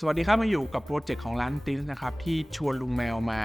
สวัสดีครับมาอยู่กับโปรเจกต์ของร้านตินนะครับที่ชวนลุงแมวมา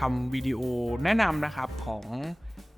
ทำวิดีโอแนะนำนะครับของ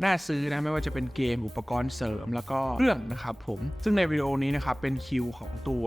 น่าซื้อนะไม่ว่าจะเป็นเกมอุปกรณ์เสริมแล้วก็เครื่องนะครับผมซึ่งในวิดีโอนี้นะครับเป็นคิวของตัว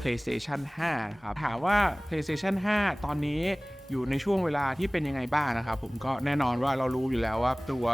PlayStation 5นะครับถามว่า PlayStation 5 ตอนนี้อยู่ในช่วงเวลาที่เป็นยังไงบ้างนะครับผมก็แน่นอนว่าเรารู้อยู่แล้วว่าตัว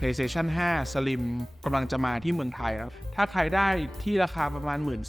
PlayStation 5 Slim กำลังจะมาที่เมืองไทยแล้วถ้าใครได้ที่ราคาประมาณ 1 3ื่น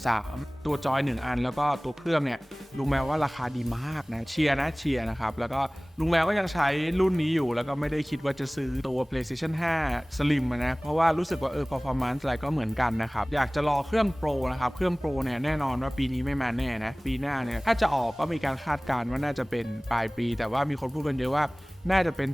ตัวจอย 1 อัน แล้วก็ตัวเครื่องเนี่ยลุงแมวว่าราคาดีมากนะเชียร์นะเชียร์นะครับแล้วก็ลุงแมวก็ยังใช้รุ่นนี้อยู่ แล้วก็ไม่ได้คิดว่าจะซื้อตัว PlayStation 5 Slim นะเพราะว่ารู้สึกว่าเออ performance อะไรก็เหมือนกันนะครับอยากจะรอเครื่องโปรนะครับเครื่องโปรเนี่ยแน่นอนว่าปีนี้ไม่มาแน่นะปีหน้าเนี่ยถ้าจะออกก็มีการคาดการณ์ว่าน่าจะเป็นปลายปี แต่ว่ามีคนพูดกันเยอะว่า น่าจะเป็น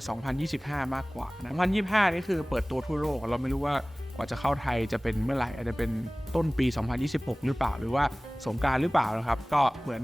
2025 มากกว่านะ2025 นี่คือเปิดตัวทั่วโลก เราไม่รู้ว่ากว่าจะเข้าไทยจะเป็นเมื่อไหร่ อาจจะเป็นต้นปี 2026 หรือเปล่า หรือว่าสงการหรือเปล่านะครับ ก็เหมือน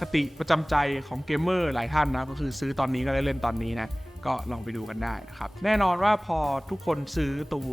คติประจำใจของเกมเมอร์หลายท่านนะ ก็คือซื้อตอนนี้ก็ได้เล่นตอนนี้นะ ก็ลองไปดูกันได้นะครับ แน่นอนว่าพอทุกคนซื้อตัว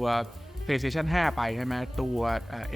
PlayStation 5 ไปใช่ไหมตัว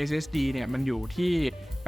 SSD เนี่ยมันอยู่ที่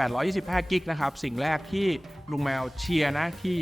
825 กิกนะครับ สิ่งแรกที่ลุงแมวเชียร์นะที่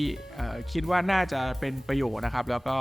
คิดว่าน่าจะเป็นประโยชน์นะครับ แล้วก็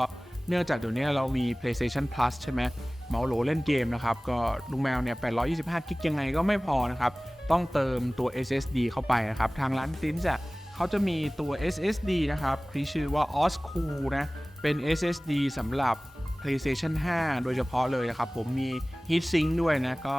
เนื่องจากเดี๋ยวนี้เรามี PlayStation Plus ใช่ไหมเมาส์โหลเล่นเกมนะครับ ก็ลุงแมวเนี่ย 825 กิกยังไงก็ไม่พอนะครับ ต้องเติมตัว SSD เข้าไปนะครับ ทางร้านตินจะเขาจะมีตัว SSD นะครับที่ชื่อว่า OSCOO นะ เป็น SSD สำหรับ PlayStation 5 โดยเฉพาะเลยนะครับ ผมมี Heatsink ด้วยนะ ก็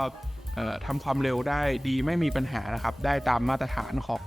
ทำความเร็วได้ดีไม่มีปัญหานะครับ ได้ตามมาตรฐานของ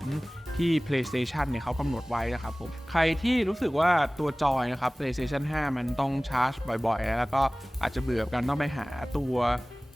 ที่ PlayStation เนี่ยเขากำหนดไว้นะครับผม ใครที่รู้สึกว่าตัวจอยนะครับ PlayStation 5 มันต้องชาร์จบ่อยๆ แล้วก็อาจจะเบื่อกันต้องไปหาตัว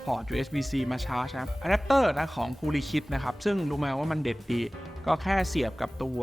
พอร์ต USB-C มาชาร์จนะอะแดปเตอร์นะของ c o o l i k i t นะครับ ซึ่งรู้ไหมว่ามันเด็ดดี ก็แค่เสียบกับตัว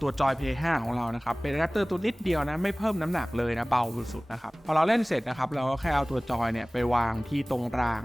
ตัวจอย Play 5 ของเรานะครับ เป็นอะแดปเตอร์ตัวนิดเดียวนะ ไม่เพิ่มน้ำหนักเลยนะ เบาสุดๆนะครับ พอเราเล่นเสร็จนะครับ เราก็แค่เอาตัวจอยเนี่ยไปวางที่ตรงราง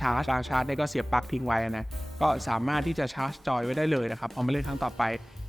ชาร์จรางชาร์จเนี่ยก็เสียบปลั๊กทิ้งไว้นะ ก็สามารถที่จะชาร์จจอยไว้ได้เลยนะครับพอมาเล่นครั้งต่อไป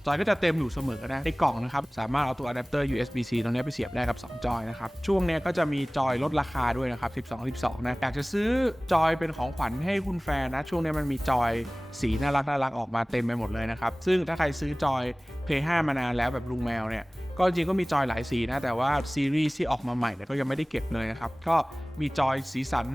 จอยก็จะเต็มอยู่เสมอนะในกล่องนะครับ สามารถเอาตัวอะแดปเตอร์ USB-C ตรงนี้ไปเสียบได้กับ 2 จอยนะครับ ช่วงนี้ก็จะมีจอยลดราคาด้วยนะครับ 12 12 นะ อยากจะซื้อจอยเป็นของขวัญให้คุณแฟนนะ ช่วงนี้มันมีจอยสีน่ารักน่ารักออกมาเต็มไปหมดเลยนะครับ ซึ่งถ้าใครซื้อจอย Play 5มานานแล้วแบบลุงแมวเนี่ยก็จริงก็มีจอยหลายสีนะ แต่ว่าซีรีส์ที่ออกมาใหม่เนี่ยก็ยังไม่ได้เก็บเลยนะครับ ก็มีจอยสีสัน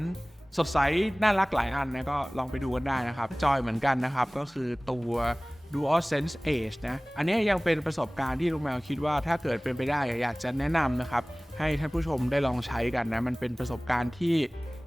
สดใสน่ารักหลายอันนะก็ลองไปดูกันได้นะครับ จอยเหมือนกันนะครับ ก็คือตัว DualSense Edge นะ อันนี้ยังเป็นประสบการณ์ที่ลุงแมวคิดว่าถ้าเกิดเป็นไปได้อยากจะแนะนำนะครับ ให้ท่านผู้ชมได้ลองใช้กันนะ มันเป็นประสบการณ์ที่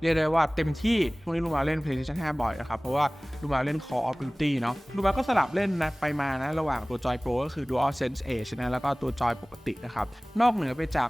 เรียกได้ว่าเต็มที่ ช่วงนี้ลุงแมวเล่น PlayStation 5 บ่อยนะครับ เพราะว่าลุงแมวเล่น Call of Duty เนาะลุงแมวก็สลับเล่นนะไปมานะ ระหว่างตัวจอย Pro ก็คือ DualSense Edge นะ แล้วก็ตัวจอยปกตินะครับ นอกเหนือไปจาก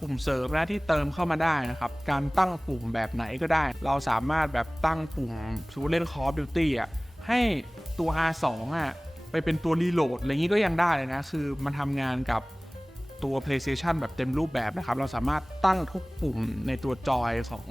ปุ่มเสริมนะที่เติมเข้ามาได้นะครับ การตั้งปุ่มแบบไหนก็ได้ เราสามารถแบบตั้งปุ่มสมมติเล่น Call of Duty อะให้ตัว R2 อะไปเป็นตัวรีโหลดอะไรอย่างนี้ก็ยังได้เลยนะ คือมันทำงานกับตัว PlayStation แบบเต็มรูปแบบนะครับ เราสามารถตั้งทุกปุ่มในตัวจอยของ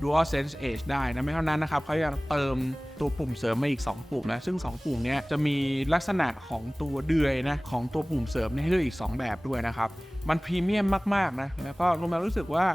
DualSense Edge ได้นะ ไม่เท่านั้นนะครับเขายังเติมตัวปุ่มเสริมมาอีก 2 ปุ่มนะ ซึ่ง 2 ปุ่มเนี้ยจะมีลักษณะของตัวเดือยนะ ของตัวปุ่มเสริมนี่ยให้เลือกอีก 2 แบบด้วยนะครับ มันพรีเมียมมากๆนะแล้วก็รวมแล้วรู้สึกว่า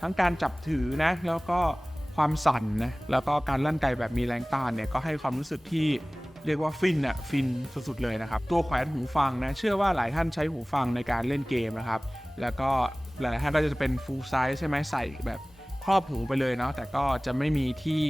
ทั้งการจับถือนะแล้วก็ความสั่นนะแล้วก็การลั่นไกแบบมีแรงต้านเนี่ยก็ให้ความรู้สึกที่เรียกว่าฟินอะฟินสุดๆเลยนะครับ ตัวแขวนหูฟังนะเชื่อว่าหลายท่านใช้หูฟังในการเล่นเกมนะครับ แล้วก็หลายท่านก็จะเป็น full size ใช่ไหมใส่แบบครอบหูไปเลยเนาะแต่ก็จะไม่มีที่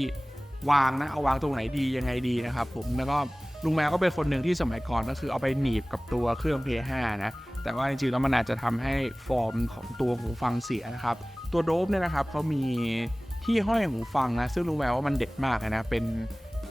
วางนะเอาวางตรงไหนดียังไงดีนะครับผมแล้วก็ลุงแมวก็เป็นคนหนึ่งที่สมัยก่อนก็คือเอาไปหนีบกับตัวเครื่อง Play 5นะ แต่ว่าจริงๆแล้วมันอาจจะทำให้ฟอร์มของตัวหูฟังเสียนะครับ ตัวโดบเนี่ยนะครับเขามีที่ห้อยหูฟังนะ ซึ่งลุงแมว่ามันเด็ดมากนะ เป็น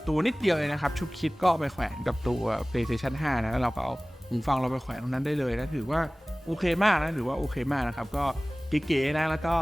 ตัวนิดเดียวเลยนะครับ ชุบคิดก็ไปแขวนกับตัว PlayStation 5 นะแล้วเราก็เอาหูฟังเราไปแขวนตรงนั้นได้เลยนะถือว่าโอเคมากนะถือว่าโอเคมากนะครับ ก็เก๋ๆนะแล้วก็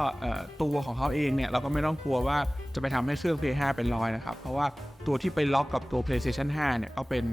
ตัวของเขาเองเนี่ยเราก็ไม่ต้องกลัวว่าจะไปทำให้เครื่อง Play 5เป็นรอยนะครับ เพราะว่าตัวที่ไปล็อกกับตัว PlayStation 5 เนี่ยก็เป็น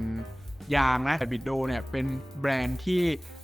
ยางนะแต่บิดโดเนี่ยเป็นแบรนด์ที่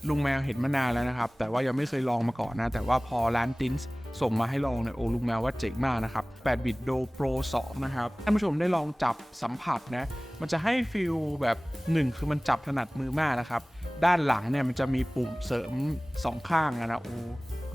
ลุงแมวเห็นมานานแล้วนะครับ แต่ว่ายังไม่เคยลองมาก่อนนะ แต่ว่าพอร้านตินส์ส่งมาให้ลองเนี่ยโอ้ลุงแมวว่าเจ๋งมากนะครับ8บิตโด Pro 2นะครับท่านผู้ชมได้ลองจับสัมผัสนะ มันจะให้ฟิลแบบ 1 คือมันจับถนัดมือมากนะครับ ด้านหลังเนี่ยมันจะมีปุ่มเสริม 2 ข้างนะโอ้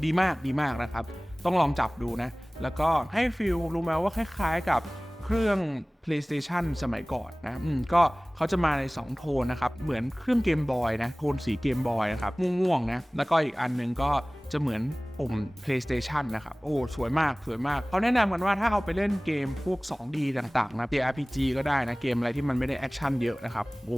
ดีมากดีมากนะครับ ต้องลองจับดูนะ แล้วก็ให้ฟิลลุงแมวว่าคล้าย ๆกับ เครื่อง PlayStation สมัยก่อนนะอืมก็เขาจะมาใน 2 โทนนะครับ เหมือนเครื่องเกมบอยนะ โทนสีเกมบอยนะครับ ม่วงๆนะ แล้วก็อีกอันหนึงก็จะเหมือนปุ่ม PlayStation นะครับ โอ้ สวยมาก สวยมาก เขาแนะนำกันว่าถ้าเอาไปเล่นเกมพวก 2D ต่างๆ นะ JRPG ก็ได้นะ เกมอะไรที่มันไม่ได้แอคชั่นเยอะนะครับ โอ้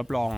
รับรอง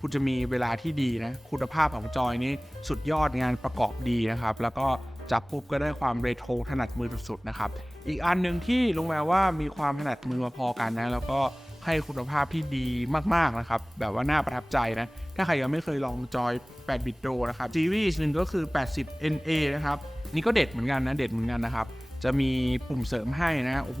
คุณจะมีเวลาที่ดีนะ คุณภาพของจอยนี้สุดยอดงานประกอบดีนะครับ แล้วก็ จับปุ๊บก็ได้ความเรโทรถนัดมือสุดๆนะครับ อีกอันหนึ่งที่ลงมาว่ามีความถนัดมือมาพอกันนะ แล้วก็ให้คุณภาพที่ดีมากๆนะครับ แบบว่าน่าประทับใจนะ ถ้าใครยังไม่เคยลองจอย 8 บิตโดนะครับซีรีส์หนึ่งก็คือ 80 NA นะครับ นี่ก็เด็ดเหมือนกันนะ เด็ดเหมือนกันนะครับ จะมีปุ่มเสริมให้นะ โอ้โห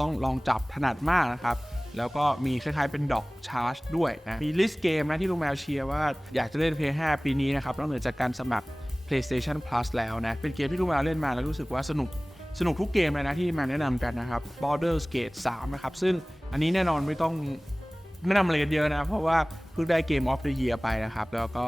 ต้องลองจับถนัดมากนะครับแล้วก็มีคล้ายๆเป็นดอกชาร์จด้วยนะ มีลิสต์เกมนะที่ลุงแมวเชียร์ว่าอยากจะเล่น Play 5ปีนี้นะครับนอกเหนือจากการสมัคร PlayStation Plus แล้วนะ เป็นเกมที่ลุงแมวเล่นมาแล้วรู้สึกว่าสนุกสนุกทุกเกมเลยนะที่มาแนะนำกันนะครับ Baldur's Gate 3 นะครับ ซึ่งอันนี้แน่นอนไม่ต้องแนะนำอะไรกันเยอะนะ เพราะว่าเพิ่งได้เกม of the Year ไปนะครับ แล้วก็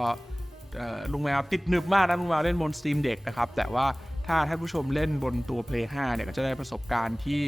ลุงแมวติดหนึบมากนะลุงแมวเล่นบน Steam Deck นะครับ แต่ว่าถ้าท่านผู้ชมเล่นบนตัว Play 5 เนี่ยก็จะได้ประสบการณ์ที่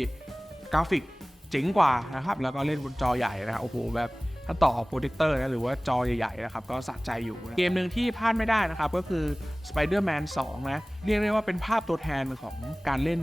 กราฟิกเจ๋งกว่านะครับ แล้วก็เล่นบนจอใหญ่นะครับโอ้โหแบบาต่อโปรเจคเตอร์นะหรือว่าจอใหญ่ๆนะครับก็สะใจอยู่นะเกมหนึ่งที่พลาดไม่ได้นะครับก็คือ Spider-Man 2 นะ เรียกได้ว่าเป็นภาพตัวแทนของการเล่น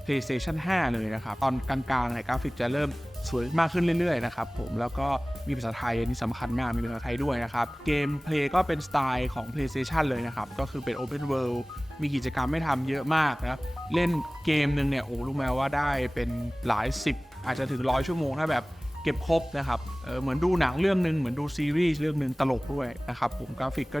PlayStation 5 เลยนะครับ ตอนกลางๆเนี่ยกราฟิกจะเริ่มสวยมากขึ้นเรื่อยๆนะครับผมแล้วก็มีภาษาไทยอันนี้สำคัญมากมีภาษาไทยด้วยนะครับ เกมเพลย์ก็เป็นสไตล์ของ PlayStation เลยนะครับ ก็คือเป็น Open World มีกิจกรรมให้ทำเยอะมากนะเล่นเกมหนึ่งเนี่ยโอ้รู้ไหมว่าได้เป็นหลายสิบอาจจะถึงร้อยชั่วโมงถ้าแบบ เก็บครบนะครับเเหมือนดูหนังเรื่องหนึ่งเหมือนดูซีรีส์เรื่องหนึ่งตลกด้วยนะครับผมกราฟิกก็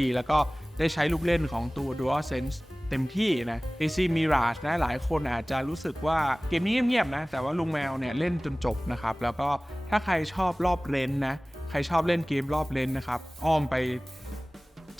ดีแล้วก็ได้ใช้ลูกเล่นของตัว DualSense เต็มที่นะ AC Mirage นะหลายคนอาจจะรู้สึกว่าเกมนี้เงียบๆนะ แต่ว่าลุงแมวเนี่ยเล่นจนจบนะครับ แล้วก็ถ้าใครชอบรอบเลนนะ ใครชอบเล่นเกมรอบเลนนะครับ อ้อมไป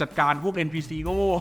จัดการพวก NPC ก็โง่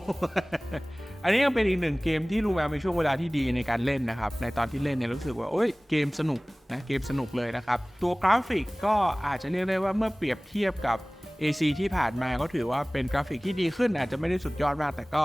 อันนี้ยังเป็นอีกหนึ่งเกมที่ลุงแมวมีช่วงเวลาที่ดีในการเล่นนะครับ ในตอนที่เล่นเนี่ยรู้สึกว่าโอ้ยเกมสนุกนะเกมสนุกเลยนะครับ ตัวกราฟิกก็อาจจะเรียกได้ว่าเมื่อเปรียบเทียบกับ AC ที่ผ่านมาก็ถือว่าเป็นกราฟิกที่ดีขึ้น อาจจะไม่ได้สุดยอดมาก แต่ก็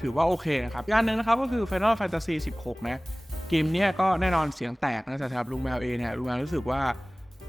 ถือว่าโอเคนะครับอีกอันหนึ่งนะครับก็คือ Final Fantasy 16 นะเกมเนี้ยก็แน่นอนเสียงแตกนะแต่สำหรับลุงแมวเองเนี่ยลุงแมวรู้สึกว่า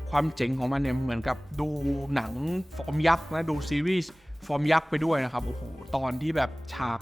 ความเจ๋งของมันเนี่ยเหมือนกับดูหนังฟอร์มยักษ์นะดูซีรีส์ฟอร์มยักษ์ไปด้วยนะครับโอ้โหตอนที่แบบฉาก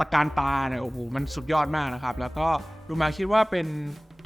ตะการตาเนี่ยโอ้โหมันสุดยอดมากนะครับ แล้วก็รูมาคิดว่าเป็น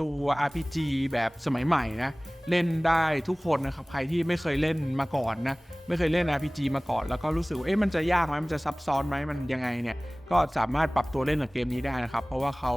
ตัว RPG แบบสมัยใหม่นะ เล่นได้ทุกคนนะครับ ใครที่ไม่เคยเล่นมาก่อนนะ ไม่เคยเล่น RPG มาก่อน แล้วก็รู้สึกเอ๊ะมันจะยากไหมมันจะซับซ้อนไหมมันยังไงเนี่ย ก็สามารถปรับตัวเล่นกับเกมนี้ได้นะครับ เพราะว่าเขา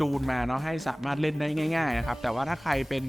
จูนมาเนาะให้สามารถเล่นได้ง่ายๆนะครับ แต่ว่าถ้าใครเป็น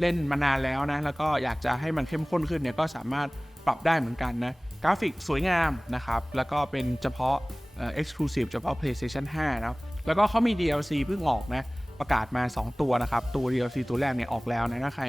เล่นมานานแล้วนะ แล้วก็อยากจะให้มันเข้มข้นขึ้นเนี่ยก็สามารถปรับได้เหมือนกันนะ กราฟิกสวยงามนะครับ แล้วก็เป็นเฉพาะ เอ่อ exclusive เฉพาะ PlayStation 5 นะครับ แล้วก็เขามี DLC เพิ่งออกนะ ประกาศมา 2 ตัวนะครับ ตัว DLC ตัวแรกเนี่ยออกแล้วนะถ้าใคร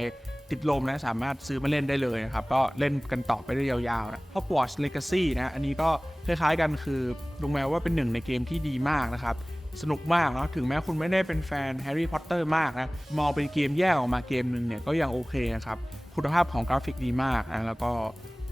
ติดลมนะ สามารถซื้อมาเล่นได้เลยนะครับ ก็เล่นกันต่อไปได้ยาวๆนะ Hogwarts Legacy นะ อันนี้ก็คล้ายๆกันคือลงแม้ว่าเป็นหนึ่งในเกมที่ดีมากนะครับ สนุกมากเนาะถึงแม้คุณไม่ได้เป็นแฟนแฮร์รี่พอตเตอร์มากนะมองเป็นเกมแยกออกมาเกมหนึ่งเนี่ยก็ยังโอเคนะครับคุณภาพของกราฟิกดีมากนะแล้วก็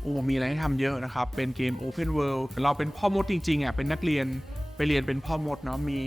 โอ้มีอะไรให้ทำเยอะนะครับ เป็นเกม Open World เราเป็นพ่อมดจริงๆอะเป็นนักเรียนไปเรียนเป็นพ่อมดเนาะมี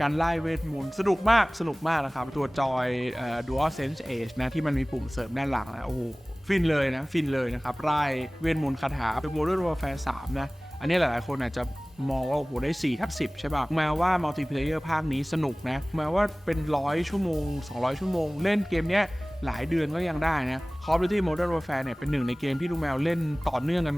การไล่เวทมนต์สนุกมากสนุกมากนะครับ ตัวจอยเอ่อ DualSense Edge นะ ที่มันมีปุ่มเสริมด้านหลังนะโอ้โหฟินเลยนะ ฟินเลยนะครับไล่เวทมนต์คาถาเป็น Modern Warfare 3 นะ อันนี้หลายๆคนอาจจะมองว่าโอ้โหได้4ทับ10 ใช่ป่ะแม้ว่ามัลติเพลเยอร์ภาคนี้สนุกนะแม้ว่าเป็นร้อยชั่วโมง 200 ชั่วโมง เล่นเกมเนี้ย หลายเดือนก็ยังได้นะ Call of Duty Modern Warfare เนี่ยเป็นหนึ่งในเกมที่ลุงแมวเล่นต่อเนื่องกัน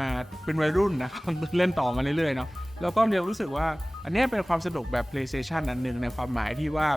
มาเป็นวัยรุ่นนะครับเล่นต่อมาเรื่อยๆเนาะแล้วก็เรียนรู้สึกว่าอันนี้เป็นความสนุกแบบ PlayStation อันหนึ่งในความหมายที่ว่า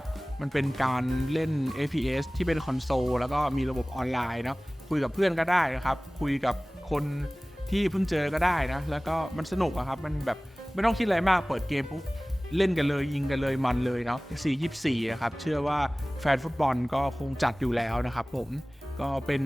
มันเป็นการเล่น FPS ที่เป็นคอนโซลแล้วก็มีระบบออนไลน์เนาะคุยกับเพื่อนก็ได้นะครับ คุยกับคนที่เพิ่งเจอก็ได้นะ แล้วก็มันสนุกอะครับ มันแบบไม่ต้องคิดอะไรมากเปิดเกมปุ๊บ เล่นกันเลยยิงกันเลยมันเลยเนาะ424นะครับ เชื่อว่าแฟนฟุตบอลก็คงจัดอยู่แล้วนะครับผมก็เป็น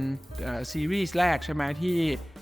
ซีรีส์แรกใช่ไหมที่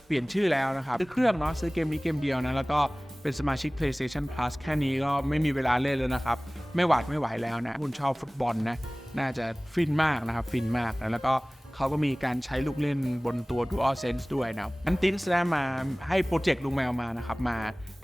เปลี่ยนชื่อแล้วนะครับซื้อเครื่องเนาะซื้อเกมนี้เกมเดียวนะ แล้วก็เป็นสมาชิก PlayStation Plus แค่นี้ก็ไม่มีเวลาเล่นแล้วนะครับ ไม่หวาดไม่ไหวแล้วนะ คุณชอบฟุตบอลนะ น่าจะฟินมากนะครับ ฟินมากนะแล้วก็เขาก็มีการใช้ลูกเล่นบนตัว DualSense ด้วยนะอันตินส์ได้มาให้โปรเจกต์ลุงแมวมานะครับ มา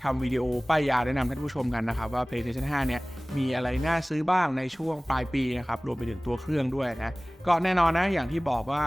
ทำวิดีโอป้ายยาแนะนำท่านผู้ชมกันนะครับ ว่า PlayStation 5 เนี่ย มีอะไรน่าซื้อบ้างในช่วงปลายปีนะครับ รวมไปถึงตัวเครื่องด้วยนะ ก็แน่นอนนะ อย่างที่บอกว่า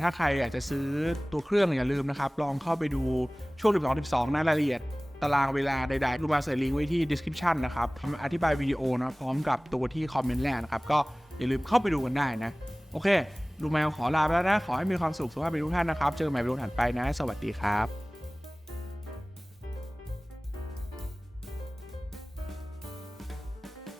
ถ้าใครอยากจะซื้อตัวเครื่องอย่าลืมนะครับ ลองเข้าไปดูช่วง 12 12 นะรายละเอียดตารางเวลาใดๆรูมาใส่ลิงก์ไว้ที่ description นะครับอธิบายวิดีโอนะพร้อมกับตัวที่คอมเมนต์แรกนะครับ ก็อย่าลืมเข้าไปดูกันได้นะ โอเค ดูแมวขอลาไปแล้วนะ ขอให้มีความสุขสุขภาพไปทุกท่านนะครับ เจอกันใหม่วิดีโอถัดไปนะ สวัสดีครับ